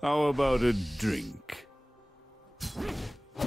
How about a drink?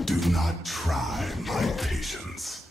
Do not try my patience.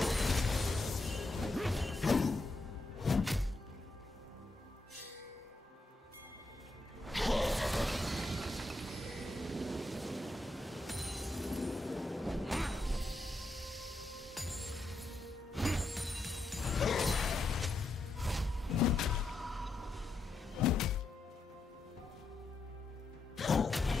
Oh.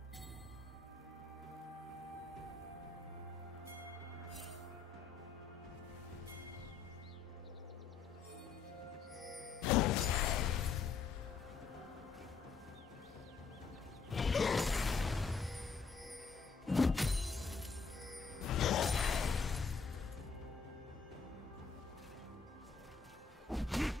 Turret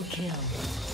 Double kill.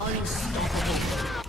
Unstoppable.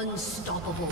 Unstoppable.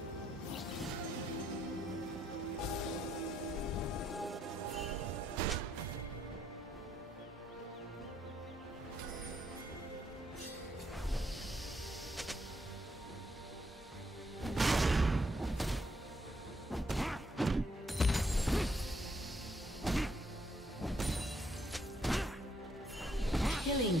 Killing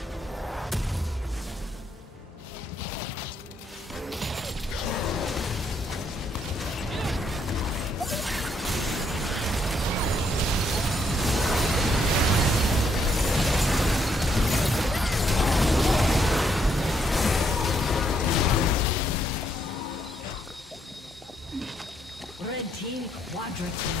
Quadra kill.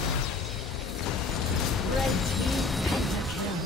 Red team pentakill.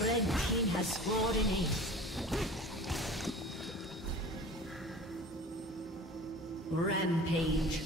Red team has scored an ace. Rampage.